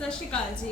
ਸਤਿ ਸ਼੍ਰੀ ਅਕਾਲ ਜੀ।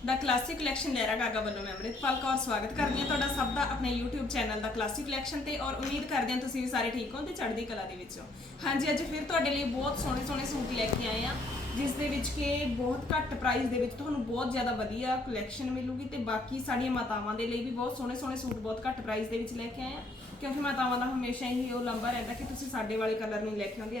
The classic collection Lehra Gaga ਵੱਲੋਂ ਮੈਂ ਅਮ੍ਰਿਤਪਾਲ ਕੌਰ ਸਵਾਗਤ ਕਰਦੀ ਹਾਂ ਤੁਹਾਡਾ ਸਭ ਦਾ ਆਪਣੇ YouTube channel the classic collection ਤੇ ਔਰ ਉਮੀਦ ਕਰਦੇ ਹਾਂ ਤੁਸੀਂ ਵੀ ਸਾਰੇ ਠੀਕ ਹੋ ਤੇ ਚੜ੍ਹਦੀ ਕਲਾ ਦੇ ਵਿੱਚ ਹੋ। ਹਾਂਜੀ, ਅੱਜ ਫਿਰ ਤੁਹਾਡੇ ਲਈ ਬਹੁਤ ਸੋਹਣੇ ਸੋਹਣੇ ਸੂਟ ਲੈ ਕੇ ਆਏ ਆ ਜਿਸ ਦੇ ਵਿੱਚ ਕਿ ਬਹੁਤ ਘੱਟ ਪ੍ਰਾਈਸ ਦੇ ਵਿੱਚ ਤੁਹਾਨੂੰ ਬਹੁਤ ਜ਼ਿਆਦਾ ਵਧੀਆ ਕਲੈਕਸ਼ਨ ਮਿਲੂਗੀ ਤੇ ਬਾਕੀ ਸਾਡੀਆਂ ਮਾਤਾਵਾਂ ਦੇ ਲਈ ਵੀ ਬਹੁਤ ਸੋਹਣੇ ਸੋਹਣੇ ਸੂਟ ਬਹੁਤ ਘੱਟ ਪ੍ਰਾਈਸ ਦੇ ਵਿੱਚ ਲੈ ਕੇ ਆਏ ਆ ਕਿਉਂਕਿ ਮਾਤਾਵਾਂ ਦਾ ਹਮੇਸ਼ਾ ਹੀ ਉਹ ਲੰਬਾ ਰਹਿੰਦਾ ਕਿ ਤੁਸੀਂ ਸਾਡੇ ਵਾਲੇ ਕਲਰ ਨਹੀਂ ਲੈ ਕੇ ਆਉਂਦੇ।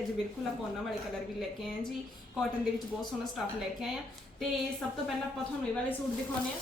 ਅੱਜ ਬਿਲਕੁਲ ਆਪਾਂ ਉਹਨਾਂ ਵਾਲੇ ਕਲਰ ਵੀ ਲੈ ਕੇ ਆਏ ਆ ਜੀ। ਕਾਟਨ ਦੇ ਵਿੱਚ ਬਹੁਤ ਸੋਹਣਾ ਸਟਾਫ ਲੈ ਕੇ ਆਏ ਆ ਤੇ ਸਭ ਤੋਂ ਪਹਿਲਾਂ ਆਪਾਂ ਤੁਹਾਨੂੰ ਇਹ ਵਾਲੇ ਸੂਟ ਦਿਖਾਉਣੇ ਆ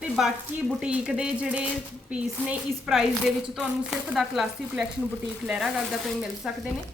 ਤੇ ਬਾਕੀ ਬੁਟੀਕ ਦੇ ਜਿਹੜੇ ਪੀਸ ਨੇ, ਇਸ ਪ੍ਰਾਈਸ ਦੇ ਵਿੱਚ ਤੁਹਾਨੂੰ ਸਿਰਫ the classic collection boutique Lehra Gaga ਤੋਂ ਹੀ ਮਿਲ ਸਕਦੇ ਨੇ।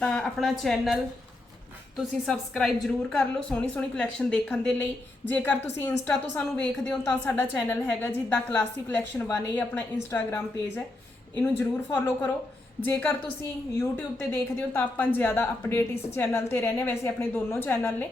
ਤਾਂ ਆਪਣਾ ਚੈਨਲ ਤੁਸੀਂ ਸਬਸਕ੍ਰਾਈਬ ਜਰੂਰ ਕਰ ਲਓ ਸੋਹਣੀ ਸੋਹਣੀ ਕਲੈਕਸ਼ਨ ਦੇਖਣ ਦੇ ਲਈ। ਜੇਕਰ ਤੁਸੀਂ ਇੰਸਟਾ ਤੋਂ ਸਾਨੂੰ ਵੇਖਦੇ ਹੋ ਤਾਂ ਸਾਡਾ ਚੈਨਲ ਹੈਗਾ ਜੀ ਦਾ ਕਲਾਸਿਕ ਕਲੈਕਸ਼ਨ 1 ਇਹ ਆਪਣਾ ਇੰਸਟਾਗ੍ਰam ਪੇਜ ਹੈ। ਇਹਨੂੰ ਜਰੂਰ ਫੋਲੋ ਕਰੋ। ਜੇਕਰ ਤੁਸੀਂ YouTube ਤੇ ਦੇਖਦੇ ਹੋ ਤਾਂ ਆਪਾਂ ਜ਼ਿਆਦਾ ਅਪਡੇਟ ਇਸ ਚੈਨਲ ਤੇ ਰਹਿੰਦੇ ਹਾਂ। ਵੈਸੇ ਆਪਣੇ ਦੋਨੋਂ ਚੈਨਲ ਨੇ।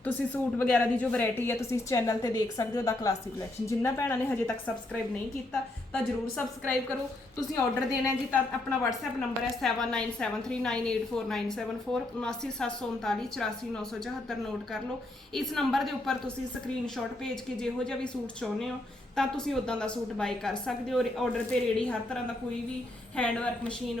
ਤੁਸੀਂ ਸੂਟ ਵਗੈਰਾ ਦੀ ਜੋ ਵੈਰਾਈਟੀ ਹੈ ਤੁਸੀਂ ਇਸ ਚੈਨਲ ਤੇ ਦੇਖ ਸਕਦੇ ਹੋ ਦਾ ਕਲਾਸਿਕ ਕਲੈਕਸ਼ਨ ਜਿੰਨਾ ਭੈਣਾਂ ਨੇ ਹਜੇ ਤੱਕ ਸਬਸਕ੍ਰਾਈਬ ਨਹੀਂ ਕੀਤਾ, ਤਾਂ ਜਰੂਰ ਸਬਸਕ੍ਰਾਈਬ ਕਰੋ। ਤੁਸੀਂ ਆਰਡਰ ਦੇਣਾ ਹੈ ਜੀ ਤਾਂ ਆਪਣਾ WhatsApp ਨੰਬਰ ਹੈ 7973984974 74739 ਨੋਟ ਕਰ ਲਓ। ਇਸ ਨੰਬਰ ਦੇ ਉੱਪਰ ਤੁਸੀਂ ਸਕਰੀਨਸ਼ਾਟ ਭੇਜ ਕੇ ਜਿਹੋ ਜਿਹਾ ਵੀ ਸੂਟ ਚਾਹੁੰਦੇ ਹੋ ਤਾਂ ਤੁਸੀਂ ਉਦਾਂ ਦਾ ਸੂਟ ਬਾਈ ਕਰ ਸਕਦੇ ਹੋ। ਆਰਡਰ ਤੇ ਰੈਡੀ ਹਰ ਤਰ੍ਹਾਂ ਦਾ ਕੋਈ ਵੀ ਹੈਂਡ ਵਰਕ ਮਸ਼ੀਨ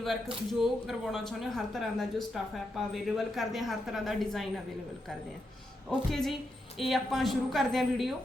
ਵਰਕ ਜੋ ਕਰਵਾਉਣਾ ਚਾਹੁੰਦੇ ਹੋ, ਹਰ ਤਰ੍ਹਾਂ ਦਾ ਜੋ ਸਟਾਫ ਹੈ ਆਪਾਂ ਅਵੇਲੇਬਲ ਕਰਦੇ ਹਾਂ, ਹਰ ਤਰ੍ਹਾਂ ਦਾ ਡਿਜ਼ਾਈਨ ਅਵੇਲੇਬਲ ਕਰਦੇ ਹਾਂ। ਓਕੇ ਜੀ, ਇਹ ਆਪਾਂ ਸ਼ੁਰੂ ਕਰਦੇ ਹਾਂ ਵੀਡੀਓ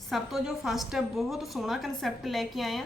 ਸਭ ਤੋਂ ਜੋ ਫਸਟ ਬਹੁਤ ਸੋਹਣਾ ਕਨਸੈਪਟ ਲੈ ਕੇ ਆਏ ਆ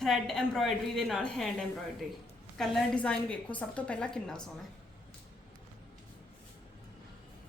ਥ੍ਰੈਡ ਐਮਬ੍ਰੋਇਡਰੀ ਦੇ ਨਾਲ ਹੈਂਡ ਐਮਬ੍ਰੋਇਡਰੀ ਕਲਰ ਡਿਜ਼ਾਈਨ ਵੇਖੋ, ਸਭ ਤੋਂ ਪਹਿਲਾਂ ਕਿੰਨਾ ਸੋਹਣਾ ਹੈ।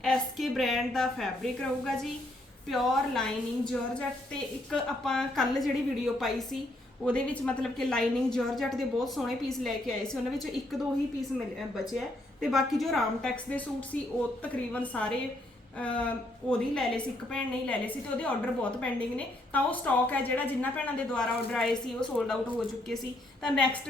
ਐਸਕੇ ਬ੍ਰਾਂਡ ਦਾ ਫੈਬਰਿਕ ਰਹੂਗਾ ਜੀ। ਪਿਓਰ ਲਾਈਨਿੰਗ ਜਾਰਜਟ ਤੇ ਇੱਕ ਆਪਾਂ ਕੱਲ ਜਿਹੜੀ ਵੀਡੀਓ ਪਾਈ ਸੀ ਉਹਦੇ ਵਿੱਚ ਮਤਲਬ ਕਿ ਲਾਈਨਿੰਗ ਜਾਰਜਟ ਦੇ ਬਹੁਤ ਸੋਹਣੇ ਪੀਸ ਲੈ ਕੇ ਆਏ ਸੀ ਉਹਨਾਂ ਵਿੱਚੋਂ ਇੱਕ ਦੋ ਹੀ ਪੀਸ ਮਿਲੇ ਬਚੇ ਹੈ। ਤੇ ਬਾਕੀ ਜੋ ਰਾਮਟੈਕਸ ਦੇ ਸੂਟ ਸੀ ਉਹ ਤਕਰੀਬਨ ਸਾਰੇ ਅਹ, ਉਹਦੀ ਲੈ ਲਏ ਸੀ ਇੱਕ ਭੈਣ ਨੇ ਹੀ ਲੈ ਲਏ ਸੀ ਤੇ ਉਹਦੇ ਆਰਡਰ ਬਹੁਤ ਪੈਂਡਿੰਗ ਨੇ। ਤਾਂ ਉਹ ਸਟਾਕ ਹੈ ਜਿਹੜਾ ਜਿੰਨਾ ਭੈਣਾਂ ਦੇ ਦੁਆਰਾ ਆਰਡਰ ਆਏ ਸੀ ਉਹ ਸੋਲਡ ਆਊਟ ਹੋ ਚੁੱਕੇ ਸੀ। ਤਾਂ ਨੈਕਸਟ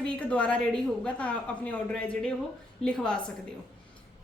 ਵੀਕ ਦੁਆਰਾ ਰੈਡੀ ਹੋਊਗਾ ਤਾਂ ਆਪਣੇ ਆਰਡਰ ਹੈ ਜਿਹੜੇ ਉਹ ਲਿਖਵਾ ਸਕਦੇ ਹੋ।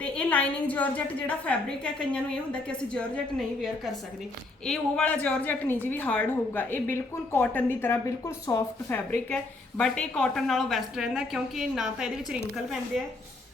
ਤੇ ਇਹ ਲਾਈਨਿੰਗ ਜਾਰਜਟ ਜਿਹੜਾ ਫੈਬਰਿਕ ਹੈ, ਕਈਆਂ ਨੂੰ ਇਹ ਹੁੰਦਾ ਕਿ ਅਸੀਂ ਜਾਰਜਟ ਨਹੀਂ ਵੇਅਰ ਕਰ ਸਕਦੇ। ਇਹ ਉਹ ਵਾਲਾ ਜਾਰਜਟ ਨਹੀਂ ਜੀ ਵੀ ਹਾਰਡ ਹੋਊਗਾ। ਇਹ ਬਿਲਕੁਲ ਕਾਟਨ ਦੀ ਤਰ੍ਹਾਂ, ਬਿਲਕੁਲ ਸੌਫਟ ਫੈਬਰਿਕ ਹੈ। ਬਟ ਇਹ ਕਾਟਨ ਨਾਲੋਂ ਬੈਸਟ ਰਹਿੰਦਾ ਕਿਉਂਕਿ ਨਾ ਤਾਂ ਇਹਦੇ ਵਿੱਚ ਰਿੰਕਲ ਪੈਂਦੇ ਆ।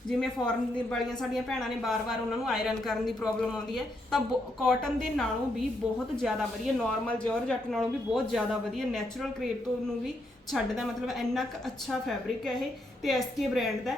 ਜਿਵੇਂ ਫੋਰਨ ਦੀ ਵਾਲੀਆਂ ਸਾਡੀਆਂ ਭੈਣਾਂ ਨੇ ਬਾਰ-ਬਾਰ ਉਹਨਾਂ ਨੂੰ ਆਇਰਨ ਕਰਨ ਦੀ ਪ੍ਰੋਬਲਮ ਆਉਂਦੀ ਹੈ, ਤਾਂ ਕਾਟਨ ਦੇ ਨਾਲੋਂ ਵੀ ਬਹੁਤ ਜ਼ਿਆਦਾ ਵਧੀਆ ਨਾਰਮਲ ਜਾਰਜਟ ਨਾਲੋਂ ਵੀ ਬਹੁਤ ਜ਼ਿਆਦਾ ਵਧੀਆ ਨੈਚੁਰਲ ਕ੍ਰੇਪ ਤੋਂ ਨੂੰ ਵੀ ਛੱਡਦਾ ਮਤਲਬ ਇੰਨਾ ਕੁ ਅੱਛਾ ਫੈਬਰਿਕ ਹੈ ਇਹ ਤੇ ਐਸਕੇ ਬ੍ਰਾਂਡ ਦਾ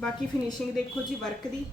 ਬਾਕੀ ਫਿਨਿਸ਼ਿੰਗ ਦੇਖੋ ਜੀ ਵਰਕ ਦੀ।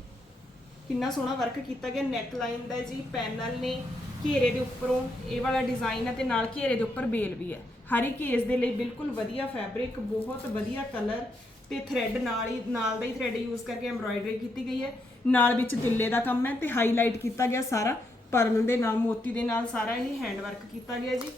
ਕਿੰਨਾ ਸੋਹਣਾ ਵਰਕ ਕੀਤਾ ਗਿਆ। ਨੈਕ ਲਾਈਨ ਦਾ ਜੀ, ਪੈਨਲ ਨੇ, ਘੇਰੇ ਦੇ ਉੱਪਰੋਂ। ਇਹ ਵਾਲਾ ਡਿਜ਼ਾਈਨ ਹੈ ਤੇ ਨਾਲ ਘੇਰੇ ਦੇ ਉੱਪਰ ਬੇਲ ਵੀ ਹੈ ਹਰ ਇੱਕ ਕੇਸ ਦੇ ਲਈ ਬਿਲਕੁਲ ਵਧੀਆ ਫੈਬਰਿਕ ਬਹੁਤ ਵਧੀਆ ਕਲਰ ਤੇ ਥ੍ਰੈਡ ਨਾਲ ਹੀ ਨਾਲ ਦਾ ਹੀ ਥ੍ਰੈਡ ਯੂਜ਼ ਕਰਕੇ ਐਮਬ੍ਰਾਇਡਰੀ ਕੀਤੀ ਗਈ ਹੈ। ਨਾਲ ਵਿੱਚ ਤਿੱਲੇ ਦਾ ਕੰਮ ਹੈ ਤੇ ਹਾਈਲਾਈਟ ਕੀਤਾ ਗਿਆ ਸਾਰਾ। ਪਰਲ ਦੇ ਨਾਲ, ਮੋਤੀ ਦੇ ਨਾਲ ਸਾਰਾ ਇਹ ਹੈਂਡ ਵਰਕ ਕੀਤਾ ਗਿਆ ਜੀ।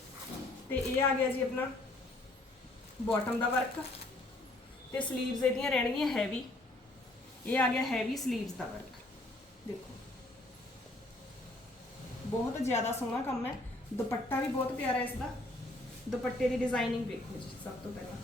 ਤੇ ਇਹ ਆ ਗਿਆ ਜੀ ਆਪਣਾ ਬਾਟਮ ਦਾ ਵਰਕ ਤੇ 슬ੀਵਸ ਇਹਦੀਆਂ ਰਹਿਣਗੀਆਂ ਹੈਵੀ ਇਹ ਆ ਗਿਆ ਹੈਵੀ 슬ੀਵਸ ਦਾ ਵਰਕ ਦੇਖੋ। ਬਹੁਤ ਜ਼ਿਆਦਾ ਸੋਹਣਾ ਕੰਮ ਹੈ। ਦੁਪੱਟਾ ਵੀ ਬਹੁਤ ਪਿਆਰਾ ਇਸ ਦਾ ਦੁਪੱਟੇ ਦੀ ਡਿਜ਼ਾਈਨਿੰਗ ਵੇਖੋ ਜੀ, ਸਭ ਤੋਂ ਪਹਿਲਾਂ।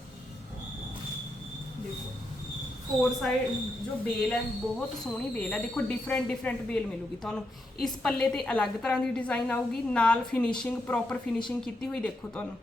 ਦੇਖੋ। ਫੋਰ ਸਾਈਡ ਜੋ ਬੇਲ ਹੈ, ਬਹੁਤ ਸੋਹਣੀ ਬੇਲ ਹੈ। ਦੇਖੋ ਡਿਫਰੈਂਟ ਡਿਫਰੈਂਟ ਬੇਲ ਮਿਲੂਗੀ ਤੁਹਾਨੂੰ। ਇਸ ਪੱਲੇ ਤੇ ਅਲੱਗ ਤਰ੍ਹਾਂ ਦੀ ਡਿਜ਼ਾਈਨ ਆਊਗੀ। ਨਾਲ ਫਿਨਿਸ਼ਿੰਗ ਪ੍ਰੋਪਰ ਫਿਨਿਸ਼ਿੰਗ ਕੀਤੀ ਹੋਈ ਦੇਖੋ ਤੁਹਾਨੂੰ।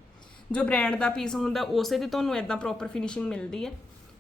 ਜੋ ਬ੍ਰਾਂਡ ਦਾ ਪੀਸ ਹੁੰਦਾ, ਉਸੇ ਤੇ ਤੁਹਾਨੂੰ ਐਦਾਂ ਪ੍ਰੋਪਰ ਫਿਨਿਸ਼ਿੰਗ ਮਿਲਦੀ ਹੈ।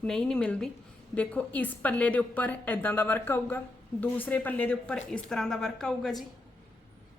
ਨਹੀਂ ਨਹੀਂ ਮਿਲਦੀ। ਦੇਖੋ, ਇਸ ਪੱਲੇ ਦੇ ਉੱਪਰ ਐਦਾਂ ਦਾ ਵਰਕ ਆਊਗਾ, ਦੂਸਰੇ ਪੱਲੇ ਦੇ ਉੱਪਰ ਇਸ ਤਰ੍ਹਾਂ ਦਾ ਵਰਕ ਆਊਗਾ ਜੀ।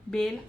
ਬੇਲ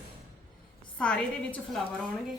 ਸਾਰੇ ਦੇ ਵਿੱਚ ਫਲਾਵਰ ਆਉਣਗੇ।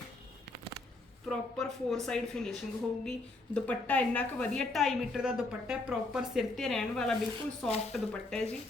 ਪ੍ਰੋਪਰ ਫੋਰ ਸਾਈਡ ਫਿਨਿਸ਼ਿੰਗ ਹੋਊਗੀ। ਦੁਪੱਟਾ ਇੰਨਾ ਕੁ ਵਧੀਆ 2.5 ਮੀਟਰ ਦਾ ਦੁਪੱਟਾ ਹੈ ਪ੍ਰੋਪਰ ਸਿਰ ਤੇ ਰਹਿਣ ਵਾਲਾ, ਬਿਲਕੁਲ ਸੌਫਟ ਦੁਪੱਟਾ ਹੈ ਜੀ।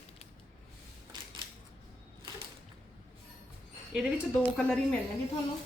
ਇਹਦੇ ਵਿੱਚ ਦੋ ਕਲਰ ਹੀ ਮਿਲਣਗੇ ਤੁਹਾਨੂੰ।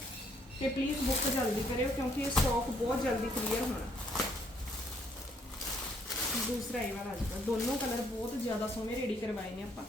ਤੇ ਪਲੀਜ਼ ਬੁੱਕ ਜਲਦੀ ਕਰਿਓ, ਕਿਉਂਕਿ ਇਹ ਸਟਾਕ ਬਹੁਤ ਜਲਦੀ ਕਲੀਅਰ ਹੋਣਾ। ਦੂਸਰਾ ਇਹ ਵਾਲਾ ਅੱਜ ਦੋਨੋਂ ਕਲਰ ਬਹੁਤ ਜ਼ਿਆਦਾ ਸੋਹਣੇ ਰੈਡੀ ਕਰਵਾਏ ਨੇ ਆਪਾਂ।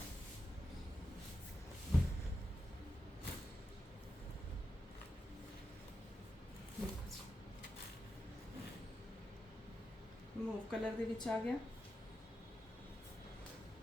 ਮੂਵ ਕਲਰ ਦੇ ਵਿੱਚ ਆ ਗਿਆ।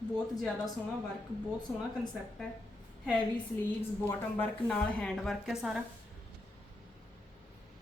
ਬਹੁਤ ਜ਼ਿਆਦਾ ਸੋਹਣਾ ਵਰਕ ਬਹੁਤ ਸੋਹਣਾ ਕਨਸੈਪਟ ਹੈ। ਹੈਵੀ 슬ੀਵਸ ਬਾਟਮ ਵਰਕ ਨਾਲ ਹੈਂਡ ਵਰਕ ਹੈ ਸਾਰਾ।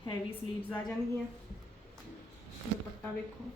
ਹੈਵੀ 슬ੀਵਸ ਆ ਜਾਣਗੀਆਂ। ਦੁਪੱਟਾ ਵੇਖੋ।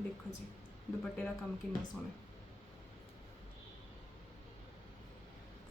ਦੇਖੋ ਜੀ, ਦੁਪੱਟੇ ਦਾ ਕੰਮ ਕਿੰਨਾ ਸੋਹਣਾ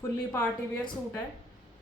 ਫੁੱਲੀ ਪਾਰਟੀ ਵੇਅਰ ਸੂਟ ਹੈ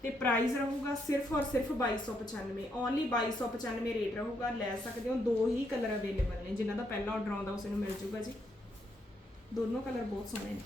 ਤੇ ਪ੍ਰਾਈਸ ਰਹੂਗਾ ਸਿਰਫ ਔਰ ਸਿਰਫ 2295 ਓਨਲੀ 2295 ਰੇਟ ਰਹੂਗਾ, ਲੈ ਸਕਦੇ ਹੋ, ਦੋ ਹੀ ਕਲਰ ਅਵੇਲੇਬਲ ਨੇ, ਜਿਨ੍ਹਾਂ ਦਾ ਪਹਿਲਾ ਆਰਡਰ ਆਉਂਦਾ ਉਸ ਨੂੰ ਮਿਲ ਜੂਗਾ ਜੀ। ਦੋਨੋਂ ਕਲਰ ਬਹੁਤ ਸੋਹਣੇ ਨੇ।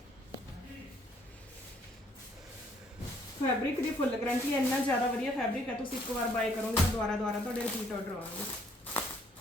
ਫੈਬਰਿਕ ਦੀ ਫੁੱਲ ਗਰੰਟੀ ਇੰਨਾ ਜ਼ਿਆਦਾ ਵਧੀਆ ਫੈਬਰਿਕ ਹੈ, ਤੁਸੀਂ ਇੱਕ ਵਾਰ ਬਾਏ ਕਰੋਗੇ ਤਾਂ ਦੁਬਾਰਾ ਦੁਬਾਰਾ ਤੁਹਾਡੇ ਰਿਪੀਟ ਆਰਡਰ ਆਉਣਗੇ।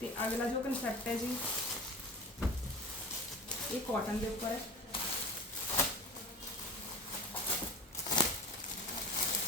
ਤੇ ਅਗਲਾ ਜੋ ਕਨਸੈਪਟ ਹੈ ਜੀ ਇਹ ਕਾਟਨ ਦੇ ਉੱਪਰ ਹੈ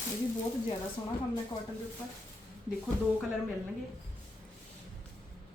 ਇਹ ਵੀ ਬਹੁਤ ਜ਼ਿਆਦਾ ਸੋਹਣਾ ਕੰਮ ਹੈ ਕਾਟਨ ਦੇ ਉੱਪਰ ਦੇਖੋ ਦੋ ਕਲਰ ਮਿਲਣਗੇ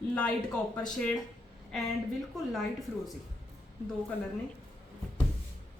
ਲਾਈਟ ਕਾਪਰ ਸ਼ੇਡ ਐਂਡ ਬਿਲਕੁਲ ਲਾਈਟ ਫਰੋਜ਼ੀ ਦੋ ਕਲਰ ਨੇ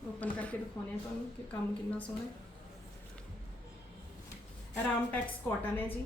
ਓਪਨ ਕਰਕੇ ਦਿਖਾਉਂਦੇ ਆ ਤੁਹਾਨੂੰ ਕਿ ਕੰਮ ਕਿੰਨਾ ਸੋਹਣਾ ਹੈ ਰਾਮਟੈਕਸ ਕਾਟਨ ਹੈ ਜੀ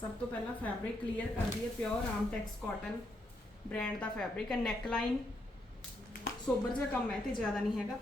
ਸਭ ਤੋਂ ਪਹਿਲਾਂ ਫੈਬਰਿਕ ਕਲੀਅਰ ਕਰਦੀ ਹੈ ਪਿਓਰ ਰਾਮਟੈਕਸ ਕਾਟਨ ਬ੍ਰਾਂਡ ਦਾ ਫੈਬਰਿਕ ਹੈ ਨੈਕ ਲਾਈਨ ਸੋਬਰ ਜਿਹਾ ਕੰਮ ਹੈ ਤੇ ਜ਼ਿਆਦਾ ਨਹੀਂ ਹੈਗਾ।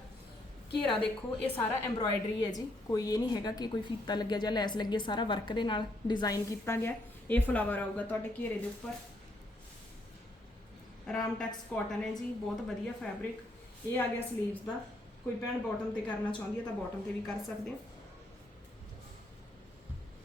ਘੇਰਾ ਦੇਖੋ, ਇਹ ਸਾਰਾ ਐਮਬ੍ਰੋਇਡਰੀ ਹੈ ਜੀ। ਕੋਈ ਇਹ ਨਹੀਂ ਹੈਗਾ ਕਿ ਕੋਈ ਫੀਤਾ ਲੱਗਿਆ ਜਾਂ ਲੈਸ ਲੱਗੀ ਸਾਰਾ ਵਰਕ ਦੇ ਨਾਲ ਡਿਜ਼ਾਈਨ ਕੀਤਾ ਗਿਆ ਇਹ ਫਲਾਵਰ ਆਊਗਾ ਤੁਹਾਡੇ ਘੇਰੇ ਦੇ ਉੱਪਰ। ਰਾਮਟੈਕਸ ਕਾਟਨ ਹੈ ਜੀ, ਬਹੁਤ ਵਧੀਆ ਫੈਬਰਿਕ ਇਹ ਆ ਗਿਆ 슬ੀਵਸ ਦਾ। ਕੋਈ ਭੈਣ ਬਾਟਮ ਤੇ ਕਰਨਾ ਚਾਹੁੰਦੀ ਹੈ ਤਾਂ ਬਾਟਮ ਤੇ ਵੀ ਕਰ ਸਕਦੇ ਹੋ।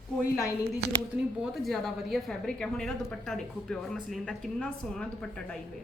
ਕੋਈ ਲਾਈਨਿੰਗ ਦੀ ਜ਼ਰੂਰਤ ਨਹੀਂ, ਬਹੁਤ ਜ਼ਿਆਦਾ ਵਧੀਆ ਫੈਬਰਿਕ ਹੈ। ਹੁਣ ਇਹਦਾ ਦੁਪੱਟਾ ਦੇਖੋ ਪਿਓਰ ਮਸਲੀਨ ਦਾ ਕਿੰਨਾ ਸੋਹਣਾ ਦੁਪੱਟਾ ਡਾਈ ਹੋਇਆ।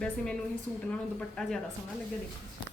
ਵੈਸੇ ਮੈਨੂੰ ਇਹ ਸੂਟ ਨਾਲੋਂ ਦੁਪੱਟਾ ਜ਼ਿਆਦਾ ਸੋਹਣਾ ਲੱਗਿਆ ਦੇਖੋ।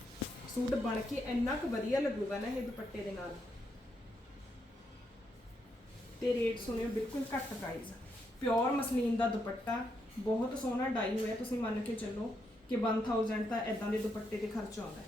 ਸੂਟ ਬਣ ਕੇ ਇੰਨਾ ਕੁ ਵਧੀਆ ਲੱਗੂਗਾ ਨਾ ਇਹ ਦੁਪੱਟੇ ਦੇ ਨਾਲ। ਤੇ ਰੇਟ ਸੁਣਿਓ, ਬਿਲਕੁਲ ਘੱਟ ਪ੍ਰਾਈਸ ਪਿਓਰ ਮਸਲੀਨ ਦਾ ਦੁਪੱਟਾ, ਬਹੁਤ ਸੋਹਣਾ ਡਾਈ ਹੋਇਆ, ਤੁਸੀਂ ਮੰਨ ਕੇ ਚੱਲੋ ਕਿ 1000 ਤਾਂ ਇਦਾਂ ਦੇ ਦੁਪੱਟੇ ਤੇ ਖਰਚ ਆਉਂਦਾ ਹੈ।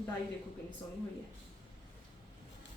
ਡਾਈ ਦੇਖੋ ਕਿੰਨੀ ਸੋਹਣੀ ਹੋਈ ਹੈ।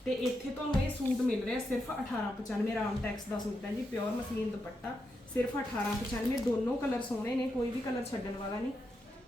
ਤੇ ਇੱਥੇ ਤੁਹਾਨੂੰ ਇਹ ਸੂਟ ਮਿਲ ਰਿਹਾ, ਸਿਰਫ 1895 ਰਾਮ ਟੈਕਸ ਦਾ ਸੂਟ ਹੈ ਜੀ ਪਿਓਰ ਮਸਲੀਨ ਦੁਪੱਟਾ। ਸਿਰਫ 1895 ਦੋਨੋਂ ਕਲਰ ਸੋਹਣੇ ਨੇ, ਕੋਈ ਵੀ ਕਲਰ ਛੱਡਣ ਵਾਲਾ ਨਹੀਂ।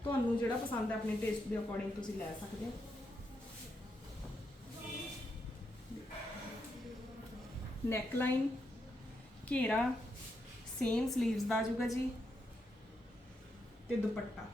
ਤੁਹਾਨੂੰ ਜਿਹੜਾ ਪਸੰਦ ਹੈ, ਆਪਣੇ ਟੇਸਟ ਦੇ ਅਕੋਰਡਿੰਗ ਤੁਸੀਂ ਲੈ ਸਕਦੇ ਹੋ। ਨੈਕ ਲਾਈਨ ਘੇਰਾ ਸੇਮ 슬ੀਵਸ ਦਾ ਜੂਗਾ ਜੀ। ਤੇ ਦੁਪੱਟਾ।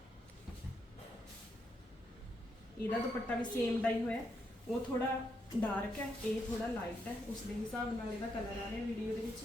ਇਹਦਾ ਦੁਪੱਟਾ ਵੀ ਸੇਮ ਦਾ ਹੀ ਹੋਇਆ। ਉਹ ਥੋੜਾ ਡਾਰਕ ਹੈ, ਇਹ ਥੋੜਾ ਲਾਈਟ ਹੈ। ਉਸ ਦੇ ਹਿਸਾਬ ਨਾਲ ਇਹਦਾ ਕਲਰ ਆ ਰਿਹਾ ਵੀਡੀਓ ਦੇ ਵਿੱਚ।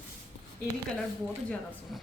ਇਹ ਵੀ ਕਲਰ ਬਹੁਤ ਜ਼ਿਆਦਾ ਸੋਹਣਾ।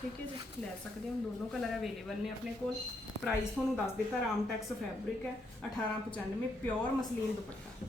ਠੀਕ ਹੈ ਜੀ, ਲੈ ਸਕਦੇ ਹੋ ਦੋਨੋਂ ਕਲਰ ਅਵੇਲੇਬਲ ਨੇ ਆਪਣੇ ਕੋਲ। ਪ੍ਰਾਈਸ ਤੁਹਾਨੂੰ ਦੱਸ ਦਿੱਤਾ ਰਾਮਟੈਕਸ ਫੈਬਰਿਕ ਹੈ 1895 pure muslin dupatta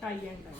tie and dye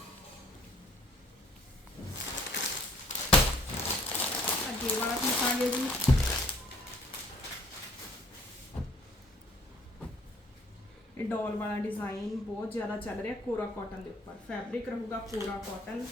ਅੱਗੇ ਵਾਲਾ ਪੀਸ ਆ ਗਿਆ ਜੀ। ਇਹ ਡੋਲ ਵਾਲਾ ਡਿਜ਼ਾਈਨ ਬਹੁਤ ਜ਼ਿਆਦਾ ਚੱਲ ਰਿਹਾ, ਕੋਰਾ ਕਾਟਨ ਦੇ ਉੱਪਰ। ਫੈਬਰਿਕ ਰਹੂਗਾ ਕੋਰਾ ਕਾਟਨ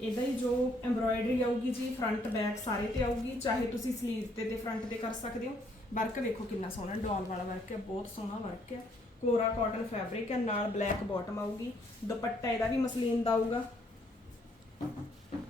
ਇਹਦਾ ਹੀ ਜੋ ਐਮਬ੍ਰੋਇਡਰੀ ਆਊਗੀ ਜੀ ਫਰੰਟ ਬੈਕ ਸਾਰੇ ਤੇ ਆਊਗੀ, ਚਾਹੇ ਤੁਸੀਂ ਸਲੀਵ ਤੇ ਤੇ ਫਰੰਟ ਤੇ ਕਰ ਸਕਦੇ ਹੋ। ਵਰਕ ਵੇਖੋ ਕਿੰਨਾ ਸੋਹਣਾ, ਡੋਲ ਵਾਲਾ ਵਰਕ ਹੈ, ਬਹੁਤ ਸੋਹਣਾ ਵਰਕ ਹੈ। ਕੋਰਾ ਕਾਟਨ ਫੈਬਰਿਕ ਹੈ, ਨਾਲ ਬਲੈਕ ਬਾਟਮ ਆਊਗੀ। ਦੁਪੱਟਾ ਇਹਦਾ ਵੀ ਮਸਲੀਨ ਦਾ ਆਊਗਾ।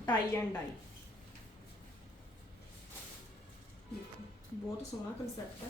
ਟਾਈ ਐਂਡ ਡਾਈ ਬਹੁਤ ਸੋਹਣਾ ਕਨਸੈਪਟ ਹੈ।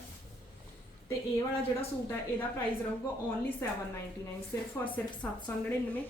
ਤੇ ਇਹ ਵਾਲਾ ਜਿਹੜਾ ਸੂਟ ਹੈ, ਇਹਦਾ ਪ੍ਰਾਈਸ ਰਹੂਗਾ ਓਨਲੀ 799 ਸਿਰਫ ਔਰ ਸਿਰਫ 799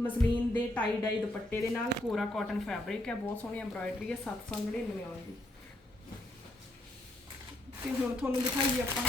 ਮਸਲੀਨ ਦੇ ਟਾਈ ਡਾਈ ਦੁਪੱਟੇ ਦੇ ਨਾਲ ਕੋਰਾ ਕਾਟਨ ਫੈਬਰਿਕ ਹੈ, ਬਹੁਤ ਸੋਹਣੀ ਐਮਬ੍ਰੋਇਡਰੀ ਹੈ 799 ਆਉਂਦੀ ਤੇ ਹੁਣ ਤੁਹਾਨੂੰ ਦਿਖਾਈਏ ਆਪਾਂ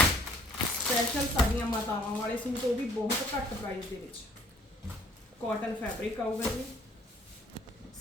ਸਪੈਸ਼ਲ ਸਾਡੀਆਂ ਮਾਤਾਵਾਂ ਵਾਲੇ ਸੂਟ ਉਹ ਵੀ ਬਹੁਤ ਘੱਟ ਪ੍ਰਾਈਸ ਦੇ ਵਿੱਚ। ਕਾਟਨ ਫੈਬਰਿਕ ਆਊਗਾ ਜੀ।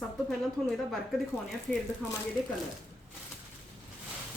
ਸਭ ਤੋਂ ਪਹਿਲਾਂ ਤੁਹਾਨੂੰ ਇਹਦਾ ਵਰਕ ਦਿਖਾਉਣੇ ਆ ਫਿਰ ਦਿਖਾਵਾਂਗੇ ਇਹਦੇ ਕਲਰ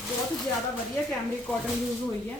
ਬਹੁਤ ਜ਼ਿਆਦਾ ਵਧੀਆ ਕੈਮਰਿਕ ਕਾਟਨ ਯੂਜ਼ ਹੋਈ ਹੈ।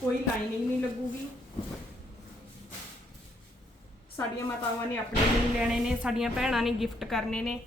ਕੋਈ ਲਾਈਨਿੰਗ ਨਹੀਂ ਲੱਗੂਗੀ। ਸਾਡੀਆਂ ਮਾਤਾਵਾਂ ਨੇ ਆਪਣੇ ਲਈ ਲੈਣੇ ਨੇ, ਸਾਡੀਆਂ ਭੈਣਾਂ ਨੇ ਗਿਫਟ ਕਰਨੇ ਨੇ।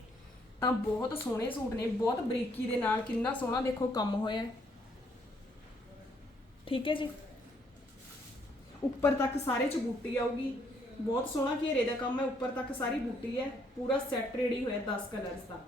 ਤਾਂ ਬਹੁਤ ਸੋਹਣੇ ਸੂਟ ਨੇ, ਬਹੁਤ ਬਰੀਕੀ ਦੇ ਨਾਲ ਕਿੰਨਾ ਸੋਹਣਾ ਦੇਖੋ ਕੰਮ ਹੋਇਆ ਹੈ। ਠੀਕ ਹੈ ਜੀ। ਉੱਪਰ ਤੱਕ ਸਾਰੇ ਚ ਬੂਟੀ ਆਊਗੀ। ਬਹੁਤ ਸੋਹਣਾ ਘੇਰੇ ਦਾ ਕੰਮ ਹੈ, ਉੱਪਰ ਤੱਕ ਸਾਰੀ ਬੂਟੀ ਹੈ। ਪੂਰਾ ਸੈੱਟ ਰੈਡੀ ਹੋਇਆ 10 ਕਲਰਸ ਦਾ।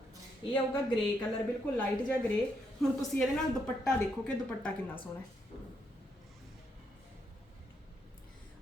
ਇਹ ਆਊਗਾ ਗ੍ਰੇ ਕਲਰ ਬਿਲਕੁਲ ਲਾਈਟ ਜਿਹਾ ਗ੍ਰੇ ਹੁਣ ਤੁਸੀਂ ਇਹਦੇ ਨਾਲ ਦੁਪੱਟਾ ਦੇਖੋ ਕਿ ਦੁਪੱਟਾ ਕਿੰਨਾ ਸੋਹਣਾ ਹੈ।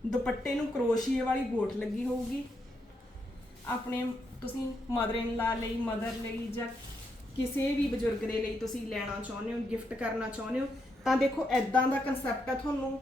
ਦੁਪੱਟੇ ਨੂੰ ਕਰੋਸ਼ੀਏ ਵਾਲੀ ਗੋਟ ਲੱਗੀ ਹੋਊਗੀ। ਆਪਣੇ ਤੁਸੀਂ ਮਦਰ ਇਨ ਲਾ ਲਈ ਮਦਰ ਲਈ ਜਾਂ ਕਿਸੇ ਵੀ ਬਜ਼ੁਰਗ ਦੇ ਲਈ ਤੁਸੀਂ ਲੈਣਾ ਚਾਹੁੰਦੇ ਹੋ ਗਿਫਟ ਕਰਨਾ ਚਾਹੁੰਦੇ ਹੋ, ਤਾਂ ਦੇਖੋ ਐਦਾਂ ਦਾ ਕਨਸੈਪਟ ਹੈ ਤੁਹਾਨੂੰ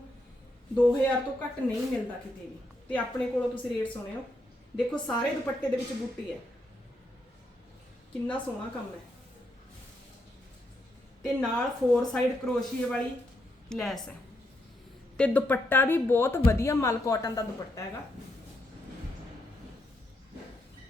2000 ਤੋਂ ਘੱਟ ਨਹੀਂ ਮਿਲਦਾ ਕਿਤੇ ਵੀ। ਤੇ ਆਪਣੇ ਕੋਲੋਂ ਤੁਸੀਂ ਰੇਟ ਸੁਣਿਓ ਦੇਖੋ ਸਾਰੇ ਦੁਪੱਟੇ ਦੇ ਵਿੱਚ ਬੂਟੀ ਹੈ। ਕਿੰਨਾ ਸੋਹਣਾ ਕੰਮ ਹੈ। ਤੇ ਨਾਲ ਫੋਰ ਸਾਈਡ ਕਰੋਸ਼ੀਏ ਵਾਲੀ ਲੈਸ ਹੈ। ਤੇ ਦੁਪੱਟਾ ਵੀ ਬਹੁਤ ਵਧੀਆ ਮਲ ਕਾਟਨ ਦਾ ਦੁਪੱਟਾ ਹੈਗਾ।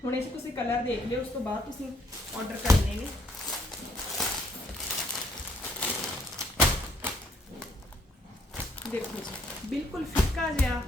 ਹੁਣ ਇਸ ਤੁਸੀਂ ਕਲਰ ਦੇਖ ਲਿਓ, ਉਸ ਤੋਂ ਬਾਅਦ ਤੁਸੀਂ ਆਰਡਰ ਕਰਨੇ ਨੇ। ਦੇਖੋ ਜੀ, ਬਿਲਕੁਲ ਫਿੱਕਾ ਜਿਹਾ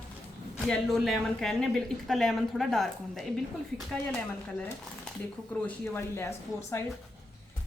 ਯੈਲੋ ਲੈਮਨ ਕਹਿੰਦੇ ਬਿਲ ਇੱਕ ਤਾਂ ਲੈਮਨ ਥੋੜਾ ਡਾਰਕ ਹੁੰਦਾ, ਇਹ ਬਿਲਕੁਲ ਫਿੱਕਾ ਜਿਹਾ ਲੈਮਨ ਕਲਰ ਹੈ। ਦੇਖੋ ਕਰੋਸ਼ੀਏ ਵਾਲੀ ਲੈਸ ਫੋਰ ਸਾਈਡ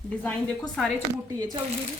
ਡਿਜ਼ਾਈਨ ਦੇਖੋ, ਸਾਰੇ ਚ ਬੂਟੀ ਇਹ ਚ ਆਊਗੀ ਜੀ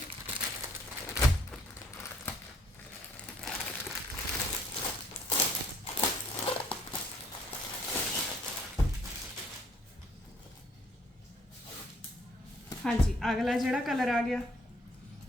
ਹਾਂਜੀ ਅਗਲਾ ਜਿਹੜਾ ਕਲਰ ਆ ਗਿਆ,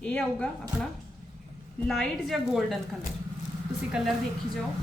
ਇਹ ਆਊਗਾ ਆਪਣਾ ਲਾਈਟ ਜਾਂ 골ਡਨ ਕਲਰ ਤੁਸੀਂ ਕਲਰ ਦੇਖੀ ਜਾਓ।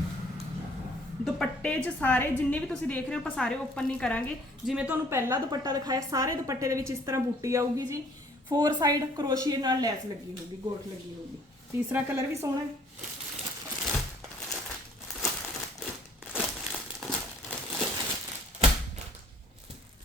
ਦੁਪੱਟੇ 'ਚ ਸਾਰੇ, ਜਿੰਨੇ ਵੀ ਤੁਸੀਂ ਦੇਖ ਰਹੇ ਹੋ, ਆਪਾਂ ਸਾਰੇ ਓਪਨ ਨਹੀਂ ਕਰਾਂਗੇ। ਜਿਵੇਂ ਤੁਹਾਨੂੰ ਪਹਿਲਾ ਦੁਪੱਟਾ ਦਿਖਾਇਆ, ਸਾਰੇ ਦੁਪੱਟੇ ਦੇ ਵਿੱਚ ਇਸ ਤਰ੍ਹਾਂ ਬੂਟੀ ਆਊਗੀ ਜੀ। ਫੋਰ ਸਾਈਡ ਕਰੋਸ਼ੀਏ ਨਾਲ ਲੈਸ ਲੱਗੀ ਹੋਊਗੀ ਗੋਟ ਲੱਗੀ ਹੋਊਗੀ। ਤੀਸਰਾ ਕਲਰ ਵੀ ਸੋਹਣਾ ਹੈ।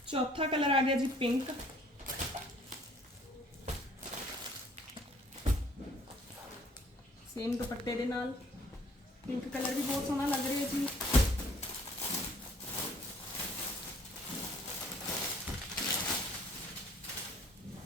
ਚੌਥਾ ਕਲਰ ਆ ਗਿਆ ਜੀ ਪਿੰਕ ਸੇਮ ਦੁਪੱਟੇ ਦੇ ਨਾਲ। ਪਿੰਕ ਕਲਰ ਵੀ ਬਹੁਤ ਸੋਹਣਾ ਲੱਗ ਰਿਹਾ ਜੀ।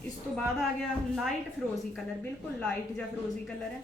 ਇਸ ਤੋਂ ਬਾਅਦ ਆ ਗਿਆ ਲਾਈਟ ਫਿਰੋਜ਼ੀ ਕਲਰ ਬਿਲਕੁਲ ਲਾਈਟ ਜਾਂ ਫਿਰੋਜ਼ੀ ਕਲਰ ਹੈ।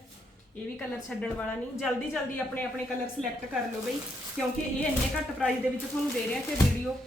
ਇਹ ਵੀ ਕਲਰ ਛੱਡਣ ਵਾਲਾ ਨਹੀਂ। ਜਲਦੀ ਜਲਦੀ ਆਪਣੇ ਆਪਣੇ ਕਲਰ ਸਿਲੈਕਟ ਕਰ ਲਓ ਬਈ, ਕਿਉਂਕਿ ਇਹ ਇੰਨੇ ਘੱਟ ਪ੍ਰਾਈਸ ਦੇ ਵਿੱਚ ਤੁਹਾਨੂੰ ਦੇ ਰਹੇ ਆ ਕਿ ਵੀਡੀਓ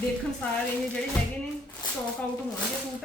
ਦੇਖਣ ਸਾਰ ਇਹ ਜਿਹੜੇ ਹੈਗੇ ਨੇ ਸਟਾਕ ਆਊਟ ਹੋਣਗੇ ਸੂਟ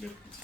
ਦੇਖੋ ਜੀ।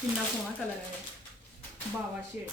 ਕਿੰਨਾ ਸੋਹਣਾ ਕਲਰ ਹੈ ਇਹ। ਬਾਵਾ ਸ਼ੇਡ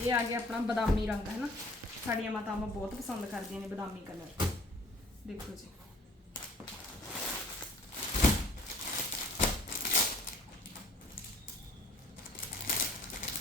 ਇਹ ਆ ਗਿਆ ਆਪਣਾ ਬਦਾਮੀ ਰੰਗ, ਹੈ ਨਾ? ਸਾਡੀਆਂ ਮਾਤਾਵਾਂ ਬਹੁਤ ਪਸੰਦ ਕਰਦੀਆਂ ਨੇ ਬਦਾਮੀ ਕਲਰ ਦੇਖੋ ਜੀ।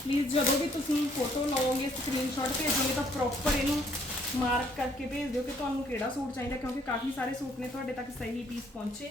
ਪਲੀਜ਼ ਜਦੋਂ ਵੀ ਤੁਸੀਂ ਫੋਟੋ ਲਓਗੇ ਸਕਰੀਨਸ਼ਾਟ ਭੇਜੋਗੇ ਤਾਂ ਪ੍ਰੋਪਰ ਇਹਨੂੰ ਮਾਰਕ ਕਰਕੇ ਭੇਜ ਦਿਓ ਕਿ ਤੁਹਾਨੂੰ ਕਿਹੜਾ ਸੂਟ ਚਾਹੀਦਾ, ਕਿਉਂਕਿ ਕਾਫੀ ਸਾਰੇ ਸੂਟ ਨੇ ਤੁਹਾਡੇ ਤੱਕ ਸਹੀ ਪੀਸ ਪਹੁੰਚੇ।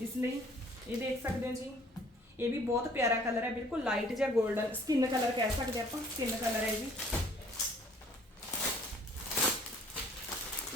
ਇਸ ਲਈ ਇਹ ਦੇਖ ਸਕਦੇ ਹੋ ਜੀ। ਇਹ ਵੀ ਬਹੁਤ ਪਿਆਰਾ ਕਲਰ ਹੈ, ਬਿਲਕੁਲ ਲਾਈਟ ਜਿਹਾ 골ਡਨ ਸਕਿਨ ਕਲਰ ਕਹਿ ਸਕਦੇ ਆਪਾਂ ਸਕਿਨ ਕਲਰ ਹੈ ਜੀ।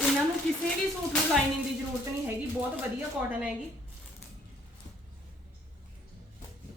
ਇਹਨਾਂ ਨੂੰ ਕਿਸੇ ਵੀ ਸੂਟ ਨੂੰ ਲਾਈਨਿੰਗ ਦੀ ਜ਼ਰੂਰਤ ਨਹੀਂ ਹੈਗੀ, ਬਹੁਤ ਵਧੀਆ ਕਾਟਨ ਹੈਗੀ।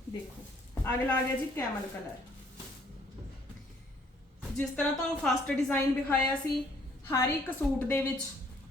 ਦੇਖੋ, ਅਗਲਾ ਆ ਗਿਆ ਜੀ ਕੈਮਲ ਕਲਰ ਜਿਸ ਤਰ੍ਹਾਂ ਤੁਹਾਨੂੰ ਫਸਟ ਡਿਜ਼ਾਈਨ ਵਿਖਾਇਆ ਸੀ ਹਰ ਇੱਕ ਸੂਟ ਦੇ ਵਿੱਚ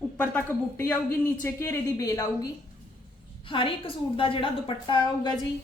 ਉੱਪਰ ਤੱਕ ਬੂਟੀ ਆਊਗੀ, ਨੀਚੇ ਘੇਰੇ ਦੀ ਬੇਲ ਆਊਗੀ। ਹਰ ਇੱਕ ਸੂਟ ਦਾ ਜਿਹੜਾ ਦੁਪੱਟਾ ਆਊਗਾ ਜੀ,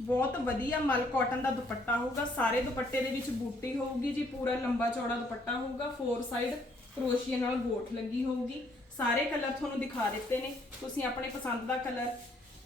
ਬਹੁਤ ਵਧੀਆ ਮਲ ਕਾਟਨ ਦਾ ਦੁਪੱਟਾ ਹੋਊਗਾ। ਸਾਰੇ ਦੁਪੱਟੇ ਦੇ ਵਿੱਚ ਬੂਟੀ ਹੋਊਗੀ ਜੀ, ਪੂਰਾ ਲੰਬਾ ਚੌੜਾ ਦੁਪੱਟਾ ਹੋਊਗਾ ਫੋਰ ਸਾਈਡ ਕਰੋਸ਼ੀਏ ਨਾਲ ਗੋਠ ਲੱਗੀ ਹੋਊਗੀ। ਸਾਰੇ ਕਲਰ ਤੁਹਾਨੂੰ ਦਿਖਾ ਦਿੱਤੇ ਨੇ। ਤੁਸੀਂ ਆਪਣੇ ਪਸੰਦ ਦਾ ਕਲਰ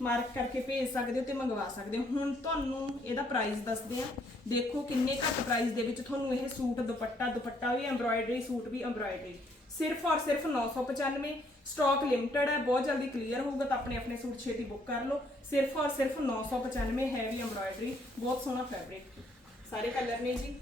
ਮਾਰਕ ਕਰਕੇ ਭੇਜ ਸਕਦੇ ਹੋ ਤੇ ਮੰਗਵਾ ਸਕਦੇ ਹੋ। ਹੁਣ ਤੁਹਾਨੂੰ ਇਹਦਾ ਪ੍ਰਾਈਸ ਦੱਸਦੇ ਆ ਦੇਖੋ ਕਿੰਨੇ ਘੱਟ ਪ੍ਰਾਈਸ ਦੇ ਵਿੱਚ ਤੁਹਾਨੂੰ ਇਹ ਸੂਟ, ਦੁਪੱਟਾ ਦੁਪੱਟਾ ਵੀ ਐਮਬ੍ਰਾਇਡਰੀ ਸੂਟ ਵੀ ਐਮਬ੍ਰਾਇਡਰੀ ਸਿਰਫ ਔਰ ਸਿਰਫ 995 ਸਟਾਕ ਲਿਮਟਿਡ ਹੈ, ਬਹੁਤ ਜਲਦੀ ਕਲੀਅਰ ਹੋਊਗਾ ਤਾਂ ਆਪਣੇ ਆਪਣੇ ਸੂਟ ਛੇਤੀ ਬੁੱਕ ਕਰ ਲਓ। ਸਿਰਫ ਔਰ ਸਿਰਫ 995 ਹੈਵੀ ਐਮਬ੍ਰਾਇਡਰੀ ਬਹੁਤ ਸੋਹਣਾ ਫੈਬਰਿਕ ਸਾਰੇ ਕਲਰ ਨੇ ਜੀ।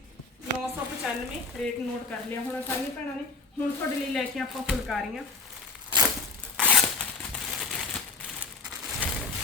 995 ਰੇਟ ਨੋਟ ਕਰ ਲਿਆ ਹੁਣ ਸਾਰੀਆਂ ਭੈਣਾਂ ਨੇ। ਹੁਣ ਤੁਹਾਡੇ ਲਈ ਲੈ ਕੇ ਆਪਾਂ ਫੁਲਕਾਰੀਆਂ।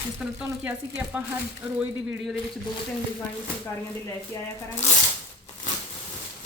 ਜਿਸ ਤਰ੍ਹਾਂ ਤੁਹਾਨੂੰ ਕਿਹਾ ਸੀ ਕਿ ਆਪਾਂ ਹਰ ਰੋਜ਼ ਦੀ ਵੀਡੀਓ ਦੇ ਵਿੱਚ ਦੋ ਤਿੰਨ ਡਿਜ਼ਾਈਨ ਫੁਲਕਾਰੀਆਂ ਦੇ ਲੈ ਕੇ ਆਇਆ ਕਰਾਂਗੇ।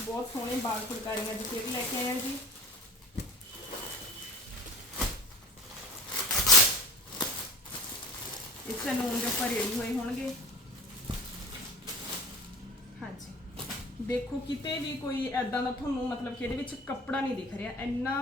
ਬਹੁਤ ਸੋਹਣੇ ਬਾਲ ਫੁਲਕਾਰੀਆਂ ਦੀ ਫਿਰ ਲੈ ਕੇ ਆਇਆ ਜੀ। ਇਸ ਨੂਨ ਦੇ ਉੱਪਰ ਰੇਡੀ ਹੋਏ ਹੋਣਗੇ। ਹਾਂਜੀ। ਦੇਖੋ, ਕਿਤੇ ਵੀ ਕੋਈ ਐਦਾਂ ਦਾ ਤੁਹਾਨੂੰ ਮਤਲਬ ਕਿ ਇਹਦੇ ਵਿੱਚ ਕੱਪੜਾ ਨਹੀਂ ਦਿਖ ਰਿਹਾ। ਇੰਨਾ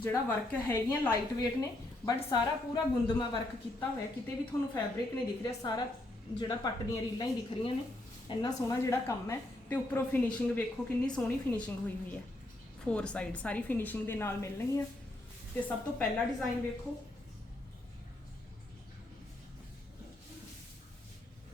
ਜਿਹੜਾ ਵਰਕ ਹੈਗੀਆਂ ਲਾਈਟ weight ਨੇ ਬਟ ਸਾਰਾ ਪੂਰਾ ਗੁੰਦਮਾ ਵਰਕ ਕੀਤਾ ਹੋਇਆ ਕਿਤੇ ਵੀ ਤੁਹਾਨੂੰ ਫੈਬਰਿਕ ਨਹੀਂ ਦਿਖ ਰਿਹਾ, ਸਾਰਾ ਜਿਹੜਾ ਪੱਟ ਦੀਆਂ ਰੀਲਾਂ ਹੀ ਦਿਖ ਰਹੀਆਂ ਨੇ। ਇੰਨਾ ਸੋਹਣਾ ਜਿਹੜਾ ਕੰਮ ਹੈ ਤੇ ਉੱਪਰੋਂ ਫਿਨਿਸ਼ਿੰਗ ਵੇਖੋ, ਕਿੰਨੀ ਸੋਹਣੀ ਫਿਨਿਸ਼ਿੰਗ ਹੋਈ ਹੋਈ ਹੈ। ਫੋਰ ਸਾਈਡ ਸਾਰੀ ਫਿਨਿਸ਼ਿੰਗ ਦੇ ਨਾਲ ਮਿਲ ਰਹੀ ਹੈ। ਤੇ ਸਭ ਤੋਂ ਪਹਿਲਾ ਡਿਜ਼ਾਈਨ ਵੇਖੋ।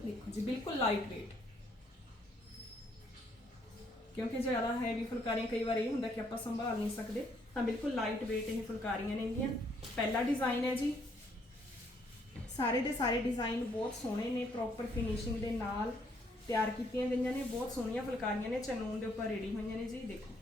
ਦੇਖੋ ਜੀ, ਬਿਲਕੁਲ ਲਾਈਟ weight ਕਿਉਂਕਿ ਜ਼ਿਆਦਾ ਹੈਵੀ ਫੁਲਕਾਰੀਆਂ ਕਈ ਵਾਰ ਇਹ ਹੁੰਦਾ ਕਿ ਆਪਾਂ ਸੰਭਾਲ ਨਹੀਂ ਸਕਦੇ। ਤਾਂ ਬਿਲਕੁਲ ਲਾਈਟ weight ਇਹ ਫੁਲਕਾਰੀਆਂ ਨੇਗੀਆਂ ਪਹਿਲਾ ਡਿਜ਼ਾਈਨ ਹੈ ਜੀ। ਸਾਰੇ ਦੇ ਸਾਰੇ ਡਿਜ਼ਾਈਨ ਬਹੁਤ ਸੋਹਣੇ ਨੇ ਪ੍ਰੋਪਰ ਫਿਨਿਸ਼ਿੰਗ ਦੇ ਨਾਲ ਤਿਆਰ ਕੀਤੀਆਂ ਗਈਆਂ ਨੇ। ਬਹੁਤ ਸੋਹਣੀਆਂ ਫੁਲਕਾਰੀਆਂ ਨੇ, ਚਨੂਨ ਦੇ ਉੱਪਰ ਰੈਡੀ ਹੋਈਆਂ ਨੇ ਜੀ, ਦੇਖੋ।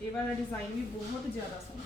ਇਹ ਵਾਲਾ ਡਿਜ਼ਾਈਨ ਵੀ ਬਹੁਤ ਜ਼ਿਆਦਾ ਸੋਹਣਾ।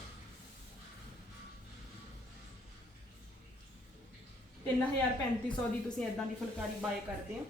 3350 ਦੀ ਤੁਸੀਂ ਇਦਾਂ ਦੀ ਫੁਲਕਾਰੀ ਬਾਏ ਕਰਦੇ ਹੋ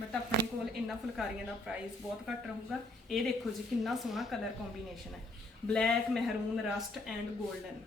ਬਟ ਆਪਣੇ ਕੋਲ ਇੰਨਾ ਫੁਲਕਾਰੀਆਂ ਦਾ ਪ੍ਰਾਈਸ ਬਹੁਤ ਘੱਟ ਰਹੂਗਾ। ਇਹ ਦੇਖੋ ਜੀ, ਕਿੰਨਾ ਸੋਹਣਾ ਕਲਰ ਕੰਬੀਨੇਸ਼ਨ ਹੈ। ਬਲੈਕ ਮਹਿਰੂਨ ਰਸਟ ਐਂਡ 골ਡਨ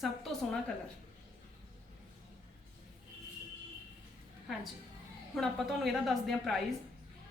ਸਭ ਤੋਂ ਸੋਹਣਾ ਕਲਰ ਹਾਂਜੀ। ਹੁਣ ਆਪਾਂ ਤੁਹਾਨੂੰ ਇਹਦਾ ਦੱਸਦੇ ਹਾਂ ਪ੍ਰਾਈਸ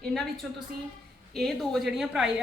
ਇਹਨਾਂ ਵਿੱਚੋਂ ਤੁਸੀਂ ਇਹ ਦੋ ਜਿਹੜੀਆਂ ਪ੍ਰਾਈ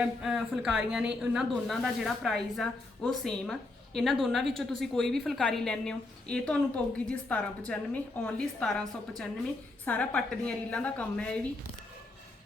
ਫੁਲਕਾਰੀਆਂ ਨੇ ਉਹਨਾਂ ਦੋਨਾਂ ਦਾ ਜਿਹੜਾ ਪ੍ਰਾਈਸ ਆ, ਉਹ ਸੇਮ ਆ। ਇਹਨਾਂ ਦੋਨਾਂ ਵਿੱਚੋਂ ਤੁਸੀਂ ਕੋਈ ਵੀ ਫੁਲਕਾਰੀ ਲੈਣੇ ਹੋ, ਇਹ ਤੁਹਾਨੂੰ ਪਊਗੀ ਜੀ 1795 ਓਨਲੀ 1795 ਸਾਰਾ ਪੱਟ ਦੀਆਂ ਰੀਲਾਂ ਦਾ ਕੰਮ ਹੈ ਇਹ ਵੀ।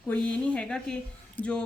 ਕੋਈ ਇਹ ਨਹੀਂ ਹੈਗਾ ਕਿ ਜੋ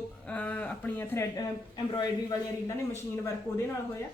ਆਪਣੀਆਂ ਥਰੈਡ ਐਮਬ੍ਰੋਇਡਰੀ ਵਾਲੀਆਂ ਰੀਲਾਂ ਨੇ ਮਸ਼ੀਨ ਵਰਕ ਉਹਦੇ ਨਾਲ ਹੋਇਆ।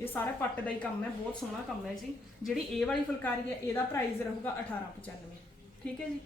ਇਹ ਸਾਰਾ ਪੱਟ ਦਾ ਹੀ ਕੰਮ ਹੈ, ਬਹੁਤ ਸੋਹਣਾ ਕੰਮ ਹੈ ਜੀ। ਜਿਹੜੀ ਇਹ ਵਾਲੀ ਫੁਲਕਾਰੀ ਹੈ, ਇਹਦਾ ਪ੍ਰਾਈਸ ਰਹੂਗਾ 1895 ਠੀਕ ਹੈ ਜੀ?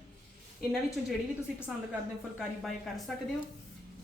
ਇਹਨਾਂ ਵਿੱਚੋਂ ਜਿਹੜੀ ਵੀ ਤੁਸੀਂ ਪਸੰਦ ਕਰਦੇ ਹੋ ਫੁਲਕਾਰੀ ਬਾਏ ਕਰ ਸਕਦੇ ਹੋ।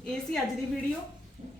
ਇਹ ਸੀ ਅੱਜ ਦੀ ਵੀਡੀਓ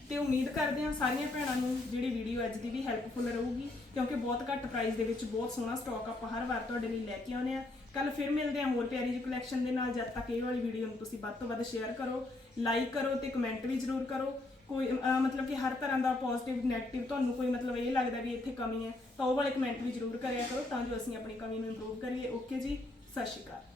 ਤੇ ਉਮੀਦ ਕਰਦੇ ਹਾਂ ਸਾਰੀਆਂ ਭੈਣਾਂ ਨੂੰ ਜਿਹੜੀ ਵੀਡੀਓ ਅੱਜ ਦੀ ਵੀ ਹੈਲਪਫੁਲ ਰਹੂਗੀ। ਕਿਉਂਕਿ ਬਹੁਤ ਘੱਟ ਪ੍ਰਾਈਸ ਦੇ ਵਿੱਚ ਬਹੁਤ ਸੋਹਣਾ ਸਟਾਕ ਆਪਾਂ ਹਰ ਵਾਰ ਤੁਹਾਡੇ ਲਈ ਲੈ ਕੇ ਆਉਂਦੇ ਆ ਕੱਲ ਫਿਰ ਮਿਲਦੇ ਹਾਂ ਹੋਰ ਪਿਆਰੀ ਜੀ ਕਲੈਕਸ਼ਨ ਦੇ ਨਾਲ। ਜਦ ਤੱਕ ਇਹ ਵਾਲੀ ਵੀਡੀਓ ਨੂੰ ਤੁਸੀਂ ਵੱਧ ਤੋਂ ਵੱਧ ਸ਼ੇਅਰ ਕਰੋ ਲਾਈਕ ਕਰੋ ਤੇ ਕਮੈਂਟ ਵੀ ਜ਼ਰੂਰ ਕਰੋ। ਕੋਈ ਅਹ, ਮਤਲਬ ਕਿ ਹਰ ਤਰ੍ਹਾਂ ਦਾ ਪੋਜ਼ਿਟਿਵ ਨੈਗੇਟਿਵ ਤੁਹਾਨੂੰ ਕੋਈ ਮਤਲਬ ਇਹ ਲੱਗਦਾ ਵੀ ਇੱਥੇ ਕਮੀ ਹੈ ਤਾਂ ਉਹ ਵਾਲੇ ਕਮੈਂਟ ਵੀ ਜ਼ਰੂਰ ਕਰਿਆ ਕਰੋ ਤਾਂ ਜੋ ਅਸੀਂ ਆਪਣੀ ਕਮੀ ਨੂੰ ਇੰਪਰੂਵ ਕਰੀਏ। ਓਕੇ ਜੀ ਸਤਿ ਸ਼੍ਰੀ ਅਕਾਲ।